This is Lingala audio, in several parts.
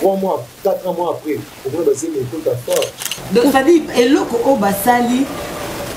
3 mois 4 ans mois après okomona basengi ekota fort donc fadi eloko oyo basali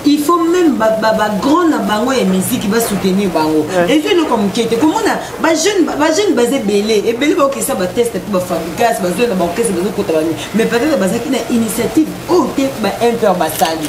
il faut même bagrand na bango ya miziki basoutenir bango eza eloko moke te komona bajeune baza ebele ebele baokesa bateste mpe bafabrigas bazoya na baorkestre bazokota bango mais peut-être bazalaki na initiative oyo te baimper basali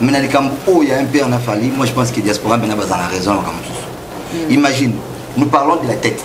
mais na likambo oyo ya impere na fali moi je pense que diaspora mpena bazala raison makambo mosusu mm. imagine nous parlons de la tête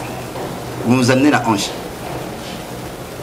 vous nous amenez na ange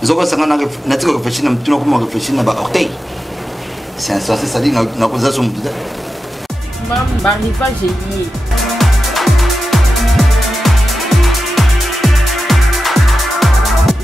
zoko sanga na natika réfléchir na mutuna kuma réfléchir na ba orteil c'est un sens c'est-à-dire na koza so mutuda mam ba rivage lié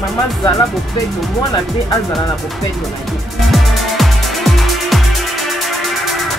mama zala bopeto mwana mpe azala na bopeto na ye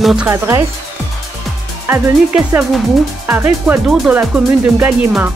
Notre adresse Avenue Kassavoubou à Rekwado dans la commune de Ngaliema.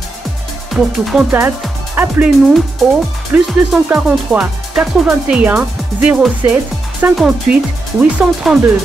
Pour tout contact, appelez-nous au plus 243 81 07 58 832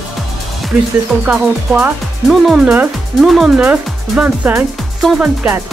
plus 243 99 99 25 124.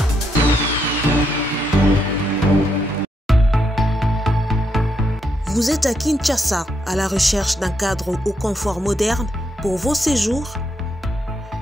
Vous êtes à Kinshasa à la recherche d'un cadre au confort moderne pour vos séjours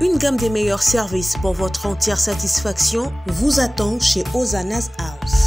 une gamme des meilleurs services pour votre entière satisfaction vous attend chez Osana's House.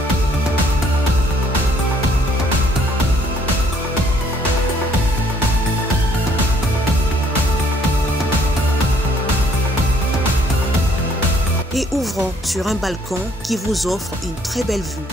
sur un balcon qui vous offre une très belle vue.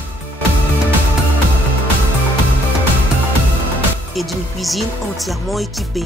et d'une cuisine entièrement équipée.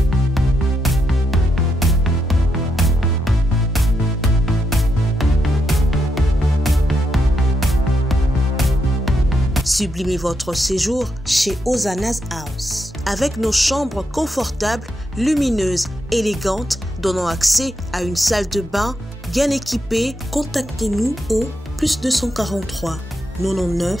Sublimez votre séjour chez Osana's House. Avec nos chambres confortables, lumineuses, élégantes donnant accès à une salle de bain bien équipée, contactez-nous au plus 243 99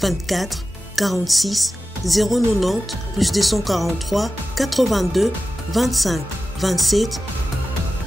24 46 090 plus 243 82 25 27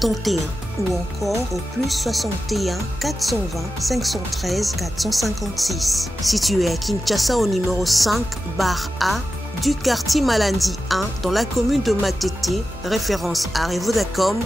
31 ou encore au plus 61 420 513 456. Situé à Kinshasa au numéro 5 bar A du quartier Malandi 1 dans la commune de Matete, référence à Revodacom,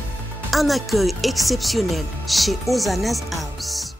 un accueil exceptionnel chez Osana's House.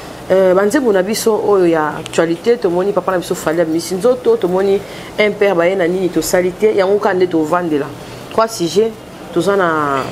Euh, banzembo na biso oyo ya actualité tomoni papa na biso fali abimisi nzoto tomoni impere baye na nini tosali te yango kaka nde tovandela trois sujet toza na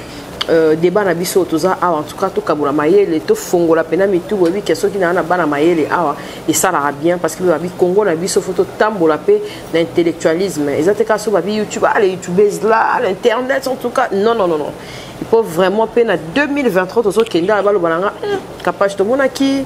euh, débat na biso toza awa en tout cas tokabola mayele tofongola mpena mitu boyebi ke soki naa na bana mayele awa esalaka bien parce que babi congo na biso fo totambola mpe na intellectualisme eza te kaka so babi youtube ah les youtubes là à l'internet en tout cas non non non non mpo vraiment mpe na 2023 tozokenda na baloba na nga eh, kapache tomonaki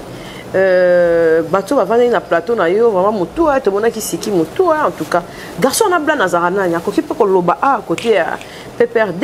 euh, bato oyo bavandaki na plateau na yo vraiment motua tomonaki siki motua en tout cas garçon wana blan azalaka nani akoki mpe koloba a ah, kote ya pprd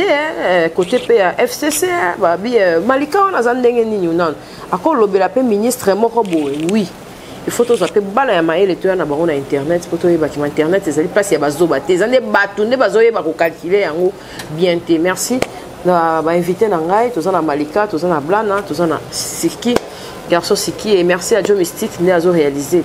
kote eh, mpe ya fcc eh, babi malika wana aza ndenge nini nano akolobela mpe ministre moko boye oui il faut tozwa mpe bana ya mayele toya na bango na internet mpo toyebaki ma internet ezali place ya bazoba te eza nde bato nde bazoyeba kokalkile yango bien te merci na bainvité na ngai toza na malika toza na blana toza na siki garçon siki et merci à joe mystique nde azo réaliser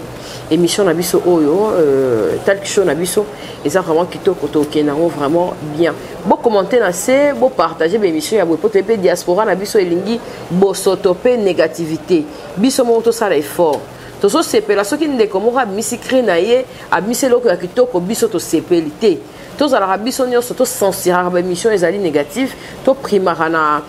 émission na biso oyo euh, talk show na biso eza vraiment kitoko tokende yango vraiment bien bocommente na se bopartage baémission ya boye mpo toyebi mpe diaspora na biso elingi bosoto mpe négativité biso moko tosala effort tozosepela soki ndeko moko abimisi cri na ye abimisi eloko ya kitoko biso tosepeli te tozalaka biso nyonso tosensiraka baémission ezali négative toprimaka na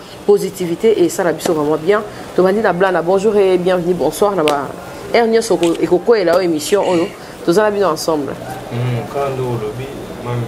positivité et esala biso vraiment bien tobandi na blana bonjour et bienvenue bonsoir na ba heure nyonso ekokweyela yo émission oyo toza na bino ensemble hmm, kaka nde olobi mami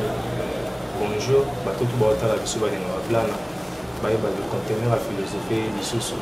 bonjour bato to baotala biso balinga bablana bayeba le conteneur ya philosophie lisusu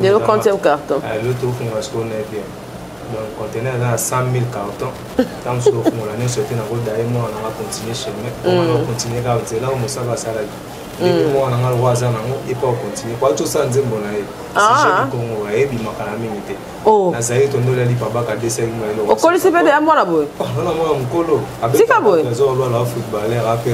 lelo 30 carton lelo tofunga sikoyo na ebien donc conteneur eza na 100 000 carton ntango soki ofungola nyonso te nakodaye mwana nanga continue chemin mm. continue kaka nzela oyo mosaka asalaki mm. mwana nanga lokwa aza nango epa ocontinue kwa tosala nzembo na ye sijakikongo ah. ayebimaka na mingi te oh. nazali tondola lipabaka desaokolisi mpe deya mwana boye oh, mwana mwana mokolo tika boye azolwala footballer ape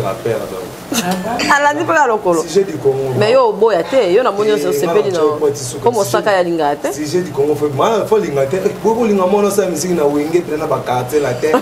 rapper donc alandi mpe ka lokolo mais yo oboya te yo namoni eh, osepeli na ko mosaka ya lingaya te sujet du congo fo linga te boyi kolinga mwana osala misiki na wenge mpe na bakartier latin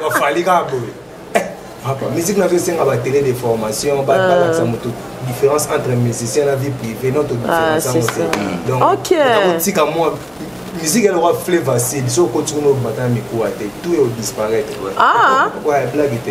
bafali kaka boye eh, papa musique nazo esenga batele de formation balakisa ah. motu différence entre musicien na vie privée notre ah, différence yango te donc okotika mwa musique elle aura flé facile so okoti kuna obata mikuwa te tout est au disparaître ah. blague te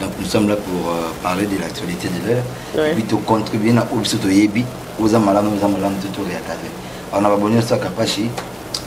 Donc nous sommes là pour euh, parler de l'actualité de l'heure. Ouais. Et puis tu contribuer na obiso to yebi, oza malamu oza malamu tout tout réataver. On a abonné ça kapashi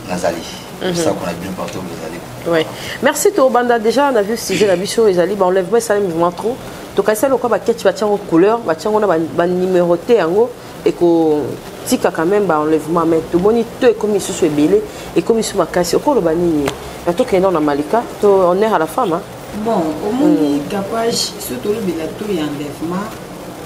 nazali. Mm -hmm. Ça qu'on a bien partout vous allez. Ouais. Merci to banda déjà on a vu sujet la bicho et zali ba enlèvement ça mouvement trop. To kaisa lokwa ba ketch ba tiango couleur, ba tiango na ba numéroté yango et ko tika quand même ba enlèvement mais to boni to et comme sous ebele et comme sous makasi okolo ba nini. Na to kenda na Malika, to on est à la femme hein. bon omoni mm. tapage so tolobela to ya enlèvement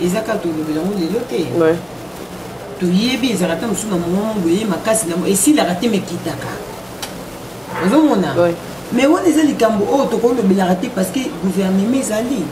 eza kaka tolobela yango lelo te ouais. toyebi ezalaka ta mosusu na momo boye makasi na esilaka te mekitaka ozomona ouais. mais wana eza likambo oyo tokolobelaka te parce que gouvernement ezali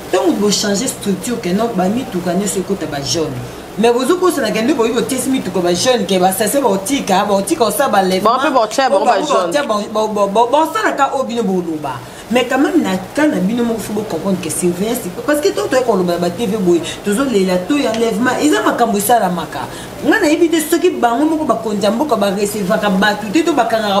ntango bochange structure keno bamituka nyonso ekota bajaune mais bozokosana kende boyi botiesi mituka bajeune ke basase baotika baotika osala balevemabosalaka oyo bino boloba mais quand même na cas na bino moko fo bocomprendre ke surveillance parce que to toyei koloba na batv boye tozolela to ya enlèvement eza makambo esalamaka ngai nayebi te soki bango moko bakonzi ya mboka barecevaka bato te to bakangaka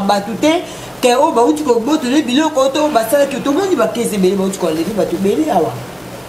bato te ke oyo bauti kobotole biloko to basalaki tomoni bakesi ebele bauti koaleve bato ebele awa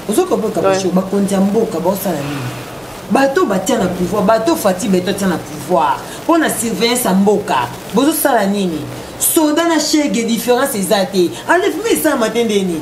ozo comprendre kabasho bakonzi ya mboka baosala nini bato batia na pouvoir bato fati beto atia na pouvoir mpo na surveillance ya mboka bozosala nini soda na shege différence eza te alefima esalama te nde nini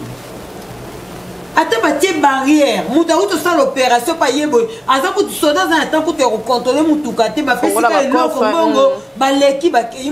ata batie barrière moto auti osala opération pa ye boye aza kutu soda aza na ntan kutu ya kocontrole motuka te bapesika eloko mbongo mm. baleki bakei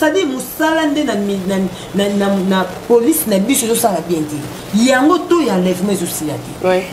sadire mosala nde na polise na biso ezosala bien te yango to ya enlèvement ezosila te ouais.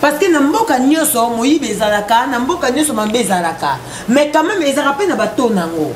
parce que na mboka nyonso moyibi ezalaka na mboka nyonso mambe ezalaka mais quand même ezalaka mpe na bato na yango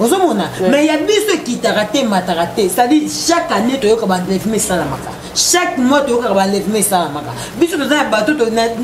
ozomona ouais. mais ya biso ekitaka te emataka te cestadi chaque année toyoka baenlèvement esalamaka chaque mois toyokaka baenlèvement esalamaka biso toza ya bato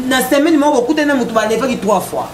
na semaine moko bokutani na moto balevaki trois fois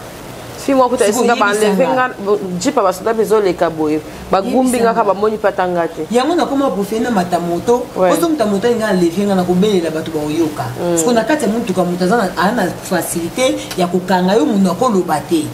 fi mwa kuta esinga banleve nga jipa basoda mpe ezoleka boye bagumbi nga kaka bamoni mpata nga te yango nakoma kofie na mata moto ozo moto moto alinga aleve nga na kobelela bato baoyoka mm. soko na kati ya motuka moto aza na facilité ya kokanga yo moto akoloba te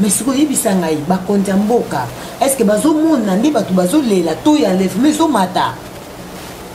mais soki oyebisa ngai bakonzi ya mboka estce bazomona nde bato bazolela to ya levema ezomata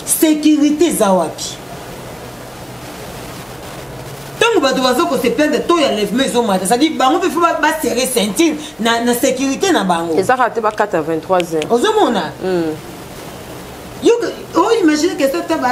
sekirité eza wapi ntango bato baza kose plaindre to ya levement ezomata cetadi bango mpe fo baserre ceinture na, na sécurité na bango ezaka te bakata 23 heures ozomona mm. oimagine ke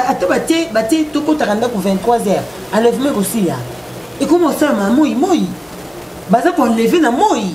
ata batie tokotaka ndako 23 heures enlèvement ekosila ekoma osala ma moi moi baza koenleve na moi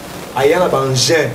aya na baengin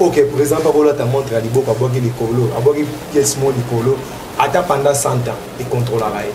ok président mpe akolata montre ya liboko abwaki likolo abwaki pièce mo likolo ata pendant 100 ans econtrolaka ye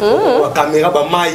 hmm. bakamera bamai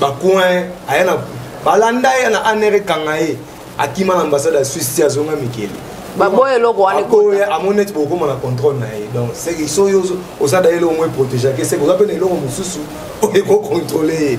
bacoin aya na balanda ye na anr ekanga ye akima na ambassade ya suisse ti azonga mikeli baboya eloko wana akoya amoni neti bokoma na contrôle na ye donc seke so yo oza dayele omwe protégeake seke oza mpe na eloko mosusu oyo ekocontrôle ye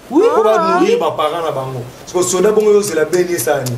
oui. po ba nourrir ba parents na bango siko soda bongo yozela beni esani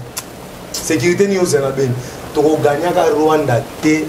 sécurité nini yozela na beni tokogagnaka rwanda te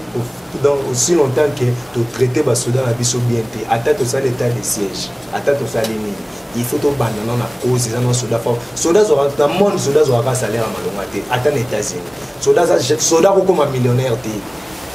donc aussi longtemps que totraite basoda na biso bien te ata tosali état de siège ata tosali nini il faut tobanda nao na cause eza nao soda fort soda azwaka na monde soda azwaka salaire ya malonga te ata na états-unis soda aza soda akokoma millionnaire te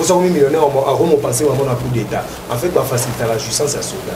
osakomi millionnaire akomopanse bamona coup d'état en fait bafacilitaka jouissance ya soda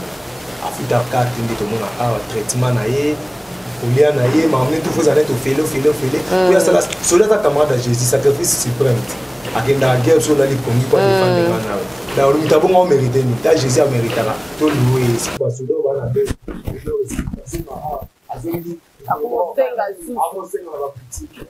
afuta carte nde tomona awa traitement na ye kolia na ye mamne tout faut azalaki ofele ofele ofele oyo asala soda ata camarade ya jésus sacrifice suprême akendaka guerre so olali pongi kwa defandema nawe na olumuta bongo omerite ni ta jésus ameritaka toluwe yesu basoda oyo bana mpe azongi akosenga na babutike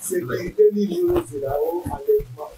sécurité nini oyo ezela o enlèvement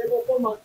ekokoma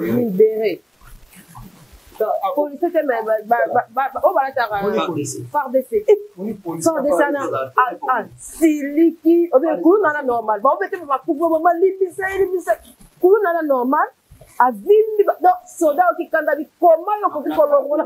libere policier te mais oyo balataka fardc fardc na asiliki obe kuluna na normal baobete balimbisa elimbisa kuluna na normal avimbi donc soda oki kanda bikoma yo okoki kolongola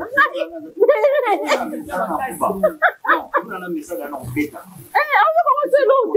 aoyoka waso elongo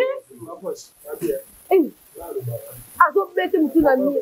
te azobete motu na mie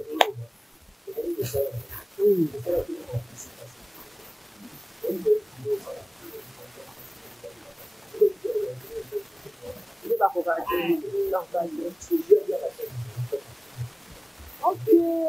Okay.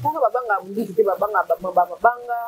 Mpaka babanga ya mobutu te babanga bamabanga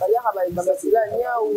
bayaka babasila nyau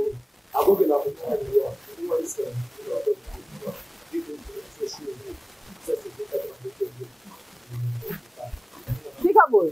tika boye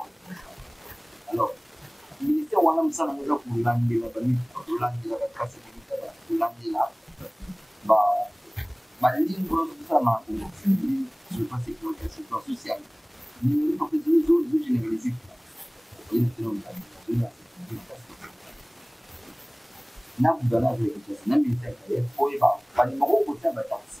na gouverneur ya Kinshasa na ministre ya Intérieur oyeba bandima kokotia ba taxi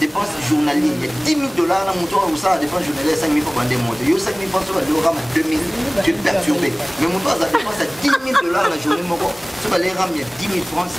dépense journalier ya 10 000 dollars na moto oyo osala dépense journalier ya 5 000 papa nde moto yo 5 000 francs oyo aleorama 2 000 tu perturbé mais moto aza dépense ya 10 000 dollars na journée moko soki aleorama ya 10 000 francs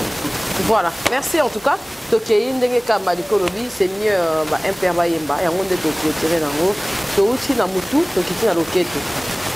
voilà merci en tout cas tokei ndenge kamba likolobi c'est mieux euh, ba impère bayemba yango nde toclotire nango touti na motu tokiti na loketo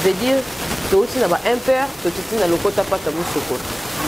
veut dire touti na ba impère tokiti na lokota pata mosokola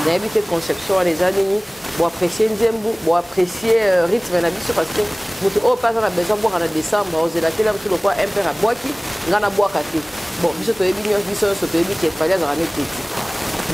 nayebi te conception wana eza nini bo apprécier nzembo bo apprécier euh, rythme na biso parce que moto oyo mpe aza na besoin abwaka na décembre ozela te lamutu lokwa impere abwaki ngai nabwaka te bon biso toyebi nyonso biso nyonso toyebi ke fali azalaka ne peti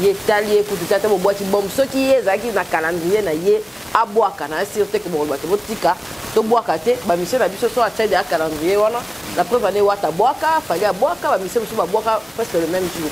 ye tali ye kutu te ata bobwaki bom soki ye ezalaki na calendrier na ye abwaka na sur te ke bokoloba te botika tobwaka te bamisio na biso so atya deya calendrier wana la preuve ane wata abwaka fali abwaka bamisio mosusu babwaka presque le même jour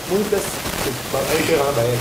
moni place baekera na baye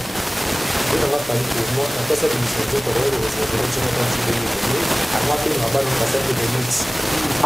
oyebanga fali omwa na place abimisa nzoto akoyeba kosaaa nsongo ta nsuku ebele anga mpe na bana basali remix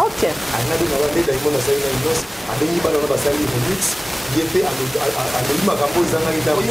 ok anga mpe na bana edai mona asali na inos abengi bana na basali remix ye mpe alobi makambo oyo ezangaki ntango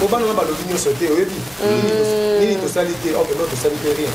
po bana na balobi nyonso te oyebi nini tosali te ok no tosali te rien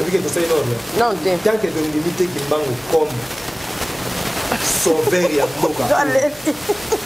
obike tosali no rien tant que tondimi te kimbangu comme sauveur ya mboka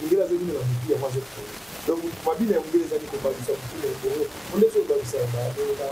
Mundele azo bina na butu yango azo creer donc mabina ya mundele ezali kobakisa butu na ebongo mundele soki obakisa ya balela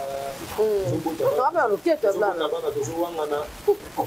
tozobotana loketo ya bana bana tozowangana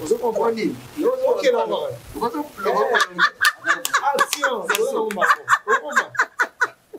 ozo comprendre okela mama action tozoma okoma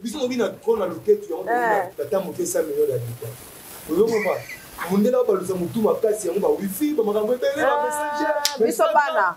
biso tobina trop na loketo yango tata moke 5 millions d'habitants ozo comprendre mundele abalusa motu makasi yango ba wifi bamakambo ebele ba messenger biso bana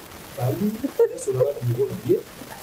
Fally asola na bureau na ye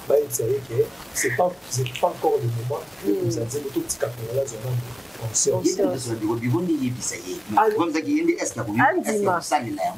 bayebisa ye ke c'est pas c'est pas encore le moment oza nzembo totika kongala azwa nano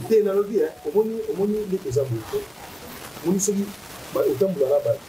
te nalobi omoni ndeke eza boye te omoni soki otambola na bato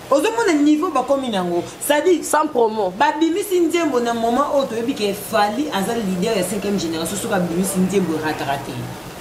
ozomona niveau bakomi na yango sadi sans promo babimisi nzembo na moment oyo toyebi ke fali aza leader ya 5e génération soki abimisi nzembo erataka te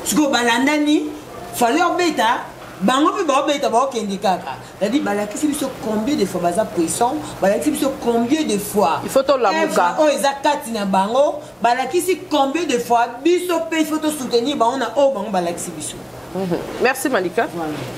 sikoyo balandani fali obeta bango mpe baobeta baokende kaka cetadi balakisi biso combien de fois baza puissant balakisi biso combien de fois il faut tolamuka oyo eza kati na bango balakisi combien de fois biso mpe il faut tosoutenir bango na oyo bango balakisi biso Mhm. Merci Malika.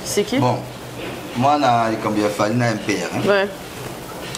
C'est qui Bon, moi, na likambo ya Fally na MPR. Hein? Ouais.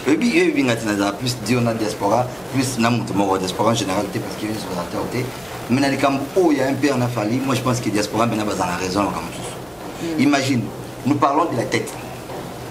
oyebi oyo ebinga ti nazala plus dio na diaspora plus na moto moko diaspora en général te parce que yo nyonso bazala tao te mais na likambo oyo ya mpr na fali moi je pense que diaspora mpena bazala na raison makambo mosusu hmm. imagine nous parlons de la tête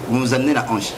vous nous amenez na ange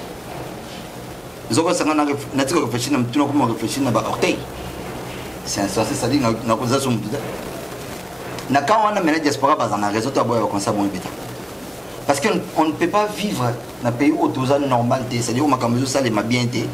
ezokosanga natika réfléchir na motuna okoma réfléchir na ba orteil c'est insensé c'est-à-dire nakozala so motu te na camp wana mena diaspora baza na réseau to aboya bakonsa bongo ebeta parce que on ne peut pas vivre na pays oyo toza normal te c'est-à-dire makambo ezosalema bien te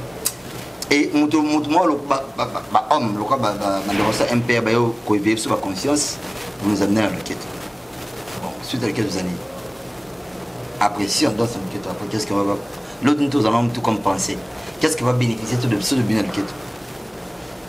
e moto moto moko bahomme lokola bandeko sa mpa bayo koeveye biso baconscience nous amener na loketo bon suite ya loketo ezali après si on danse na loketo après qu'est ce que va l'autre nous tous allons tout comme penser qu'est ce que va bénéficier tout de biso de bino na loketo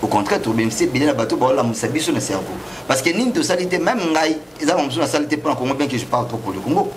au contraire tobemisi ebele na bato baolamusa biso na cerveau parce que nini tosali te même ngai eza mamosusu nasali te mpo na congo bien que je parle trop pour le congo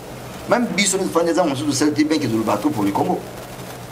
même biso nini tofandi eza mamosusu tosali te bien que tolobaka trop pour le congo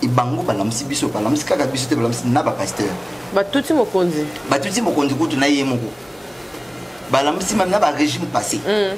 bango balamusi biso balamusi kaka biso te balamusi na bapasteur batuti mokonzi batuti mokonzi kutu na ye moko balamusi mame na barégime passé mm.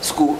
siko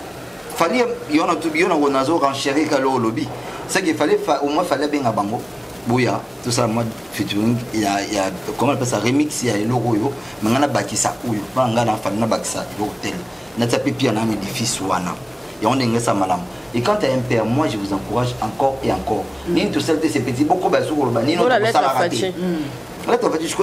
fali yona tubi yona ngo nazo renchérir kalo olobi seke fali au moins fali abenga bango boya tosala mwa featuring ya ya comment appelle ça remix ya eloko oyo mais ngana bakisa oyo pa ngana fana na bakisa eloko tel na tsa pepia na edifice wana ya on engesa malam et quant à un père moi je vous encourage encore et encore mm. nini to salte ces petits boko ba sukolo ba nini on sala raté mm. là tu vas juste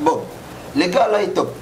bon les gars là est top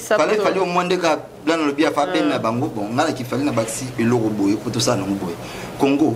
fale fale omwa nde kaka blana alobi afa pene na bango bon ngai nakifali na bakisi eloko boye mpo tosala nango boye congo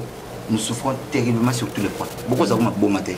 nous souffrons terriblement sur tous les points bokozala ko maboma te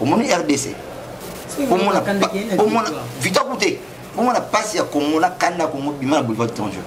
omoni rdc omona victoire kute omona mpasi ya congo na kanda ya congo bima na boulevard étranger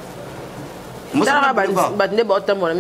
bato nde baotambola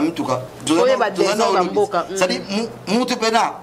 mituka tozali na sadi mutu mpe na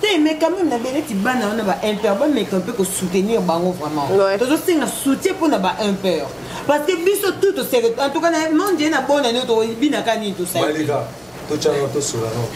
te mais quand même na be neti bana wana ba impeur bameka mpe kosoutenir bango vraiment tozosenga soutien mpo na ba impeur parce que biso tout tosere en tout cas na monde ye na bona nio tobinaka nini tosalika totyanga tosola no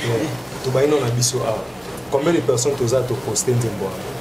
tobayi no na biso awa combien de personnes toza toposte nzembo wana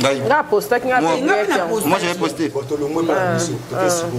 ngai nga postaki nga moi j'avais posté tolongwe mpo na biso tokesiko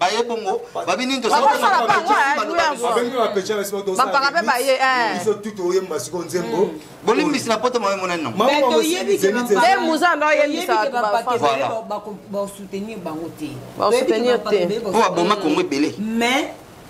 baye bongo babi nini tosbampaka mpe baye biso tu toyemba siko nzembo bolimbisi na poto mawe monani nomuza ndo oyebisabasoutenir bango te po baboma kongo ebele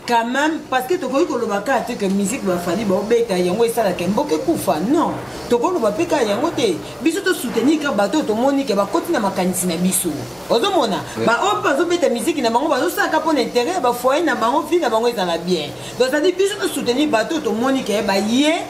quand même parce que tokoki koloba kaka te ke musique bafali baobeta yango esalaka mboka ekufa non tokoloba mpe kaka yango te biso tosoutenir kaka bato oyo tomoni ke bakoti na makanisi na biso ozomona baoyo mpe bazobeta miziki na bango bazosalaka mpo na interet ya bafoye na bango vi na bango ezala bien donc ezali biso tosoutenir bato oyo tomoni ke baye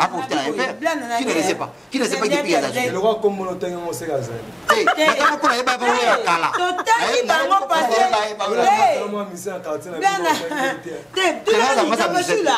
akokuta un verre qui ne laissait pas qui ne laissait pas depuis ya zali lokwa kombo no tenge ngo seka zali eh nataka kuna yeba ba ya kala totaki bango passé blana te tolala mabashula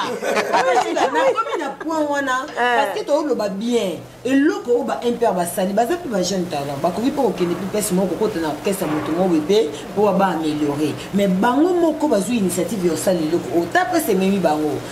mabashula nakomi na point wana parce que toloba bien eloko oyo baimpere basali baza mpe bajeune talent bakoki mpe kokende mpe mpesi moko kokota na orchestre moto moko mpe mpo baameliore mais bango moko bazwi initiative ya kosala eloko oyo ta mpesi ememi bango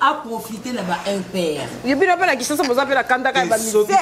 a profiter na ba impairs ye bino pe na kisasa boza pe na kanda ka ba misère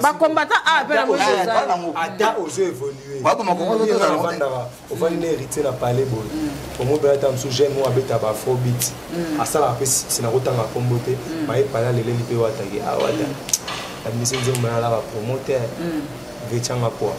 ba combattant a pe na boza ata ozo évoluer ba ba ko ko za vanda o vanda ne héritier na palais boy o mo bela tam su j'aime moi beta ba faux beat asala pe sina ko tanga kombo te ba e pala lele lipe wa tagi a wa ta la mission nzembo na la ba promoteur vechanga kwa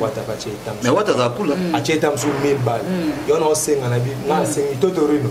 wata ka cetame wata za kula a cetame su 1000 bal yona osenga na bi nga sengi totorino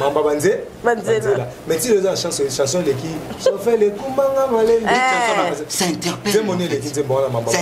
mamba banze banzela mais ti eza chanson chanson eleki sofe lekumbanga malembizemoni eleki nzembo wana mamba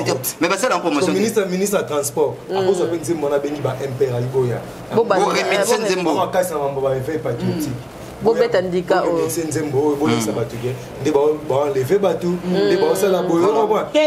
mais basala en promotion ministre ministre ya transport mm. akozwa mpe nzembo wana abengi ba mpera liboya boremitse nzembo makasi na mamba ba eveil patriotique mm. bobeta ndika oyo oh. nzembo oyo bolekisa mm. bato ke nde baenleve bato mm. nde baosala boye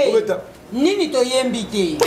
obeta nini toyembi te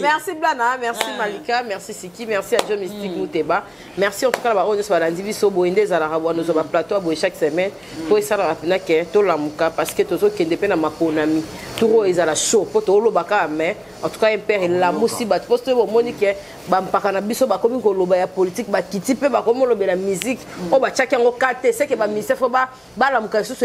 merci blana merci ah. malika merci siki merci à jo mystique muteba mm. merci en tout cas baoyo nyonso balandi biso boye nde ezalaka bwa nozwa baplateau ya boye chaque semaine mpo mm. esalaka mpena ke tolamuka parce que tozokende mpe na maponami tour oyo ezala chaud mpo tooloba kaka mais en tout cas impere elamusi bato mpo soki bomoni ke bampaka na biso bakomi koloba ya politike bakiti mpe bakomi olobela musike mm. oyo batyaki yango kate seke baministre fo ba balamuka lisusu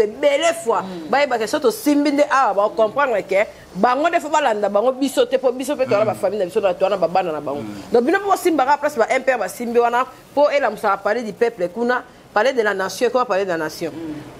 ebele fois mm. bayebaka so tosimbi nde awa bacomprendre ke bango nde fo balanda bango biso te mpo biso mpe towana mm. bafamille na biso na towana babana na bango mm. donc bino mpo bosimbaka place ba mpr basimbi wana mpo elamusaka palais du peuple kuna palais de la nation ekoma palais de la nation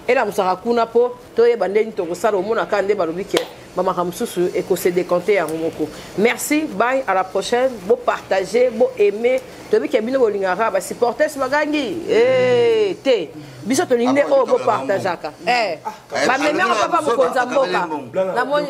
elamusaka kuna mpo toyeba ndenge tokosala omonaka nde balobi ke bamakambo mosusu ekose decompte yango moko merci bay à la prochaine bopartage boaime toyebi ke bino bolingaka basupportes bagangi eh, te biso tolingi nde oyo bopartageaka eh, ah, ah, bamemaka ah, papa mokonzi ya mboka namoni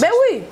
mais oui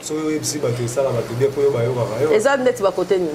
eza ndeti bakote nini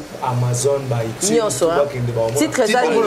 nyonso titre eza nini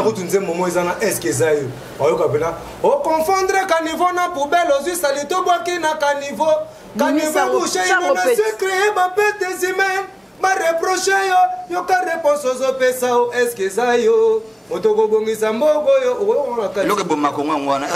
oyoka mpena oconfondre caniveau na poubelle ozwi salite obwaki na caniveau caniveau bouche ino na secret bapete humaine bareproche yo yoka réponse ozopesa o eske eza yo moto okobongisa mboko oyo okoyokaeloko eboma kongo yango wana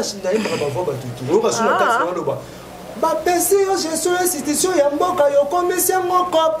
eskengaayembaka bavoi batutu oyoka suna kasi oloba bapesi yo gestion ya institution ya mboka yokomisi yango cope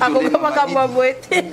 akoka makambo ya boye te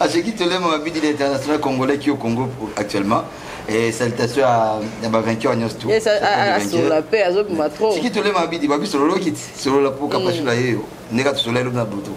aseki tolema mabidi l'international congolais qui au congo actuellement et salutation à na bavainqueur nyonso toasolola mpe azobima trop siki tolema mabidi babi solola okiti solola mpo kapasula ye yo ndeka tosolola elobi na butu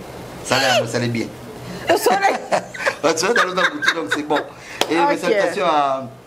sala yango sale bien tosolola na lobi na butu donc c'est bon et mes salutations à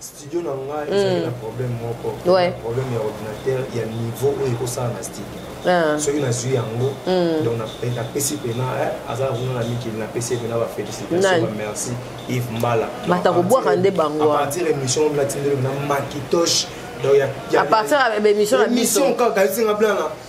studio na ngai mm. ezali na problème moko problème ya ordinateur ya niveau oyo ekosala na studio ah. soki nazwi yango mm. donc napesi mpena eh, aza kuna na mikili napesi mpena bafélicitation bamerci ive mbala bata kobwaka nde bango a partir émission oyo natindeli na makitoche donc ya a partir ya émission na biso kaka esinga blana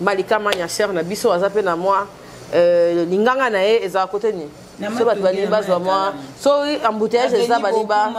malika manya sœur na biso aza pe na moi euh, linganga na ye ezala kote nini so bato balingi bazwa mwa so embouteillage eza baliba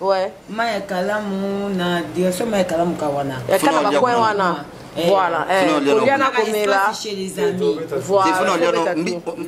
ouais mai ya kalamu na direction mai ya kalamu ka wana ya kala bakoin wana eh. voilà eh, kolia na komela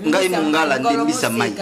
ngai mongala nde mbisa mai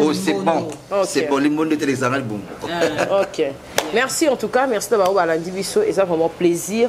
oh, c'est bon c'est bon limbondo te lezanga libongo ah. ok merci en tout cas merci na bango balandi biso eza vraiment plaisir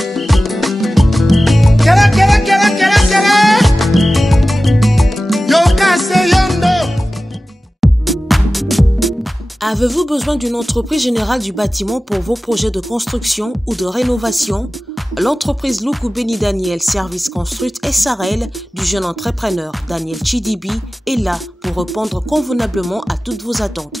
Avez-vous besoin d'une entreprise générale du bâtiment pour vos projets de construction ou de rénovation L'entreprise Loukou Beni Daniel Service Construite SRL du jeune entrepreneur Daniel Chidibi est là pour répondre convenablement à toutes vos attentes.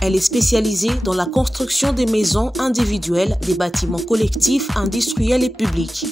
Elle est spécialisée dans la construction des maisons individuelles, des bâtiments collectifs, industriels et publics.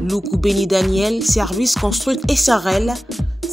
Loukou Beni Daniel Service Construite SRL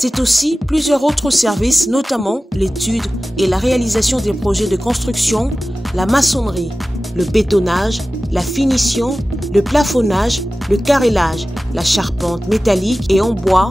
c'est aussi plusieurs autres services, notamment l'étude et la réalisation des projets de construction, la maçonnerie, le bétonnage, la finition, le plafonnage, le carrelage, la charpente métallique et en bois,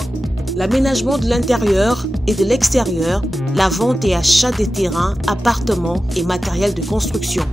l'aménagement de l'intérieur et de l'extérieur, la vente et achat des terrains, appartements et matériel de construction.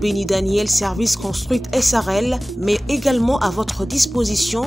Béni Daniel Service Construite SRL met également à votre disposition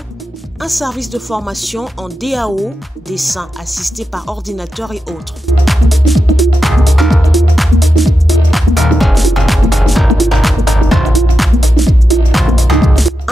un service de formation en DAO, dessin assisté par ordinateur et autres.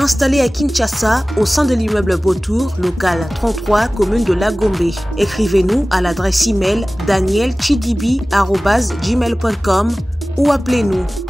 installé à Kinshasa, au sein de l'immeuble Beautour, local 33, commune de Lagombe. Écrivez-nous à l'adresse email danielchidibi.com ou appelez-nous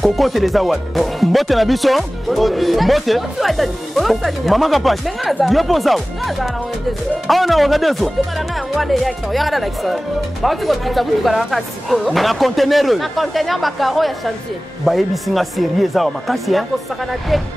kokotela eza wapi mbote na biso mbote mama kapash yo mpo ozawa awa na wagadezo na contener oyo bayebisi nga serie ezawa makasi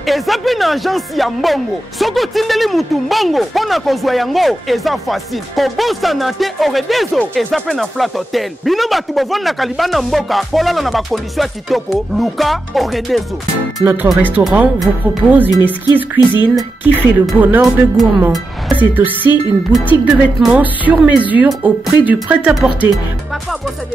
eza mpe na agence ya mbongo Soki otindeli mutu mbongo mpo na kozwa yango eza facile. Kobosana te Oredezo eza mpe na Flat Hotel. Bino batu bovandaka libanda mboka bolala na ba conditions ya kitoko, luka Oredezo. Notre restaurant vous propose une esquisse cuisine qui fait le bonheur de gourmand. C'est aussi une boutique de vêtements sur mesure au prix du prêt-à-porter. Papa bosani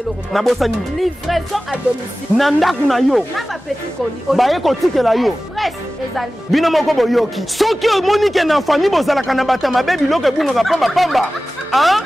eloko. Na bosani. Livraison à domicile. Na ndaku na yo. Na ba petits colis. Baye kotikela yo. Presse ezali. bino moko boyoki soki omoni ke na famille bozalaka na bato ya mabe biloko ebungaka pambapamba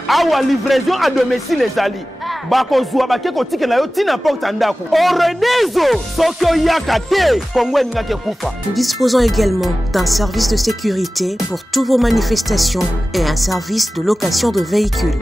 awa livraison a domicile ezali bakozwa bake kotikela yo ntina porte ya ndako oredezo soki oyaka te kongo elingaki ekufa Nous disposons également d'un service de sécurité pour toutes vos manifestations et un service de location de véhicules.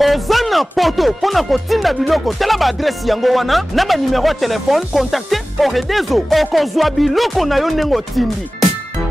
oza na poto mpo na kotinda biloko tala baadresi yango wana na banimero ya telefone kontakte oredezo okozwa biloko na yo ndenge otindi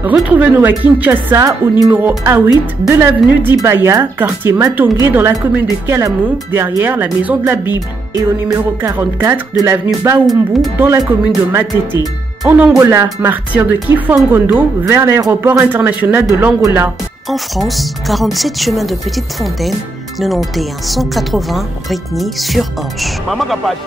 Retrouvez-nous à Kinshasa au numéro A8 de l'avenue d'Ibaya, quartier Matongé dans la commune de Kalamou, derrière la maison de la Bible, et au numéro 44 de l'avenue Baumbu dans la commune de Matete. En Angola, martyr de Kifuangondo vers l'aéroport international de l'Angola. En France, 47 chemin de Petite Fontaine, 91 180 Brittany sur Orge. Maman Kapash,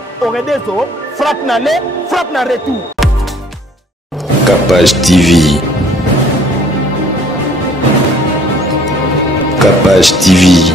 Oredezo, frappe na le, frappe na retour. Kapash TV. Kapash TV.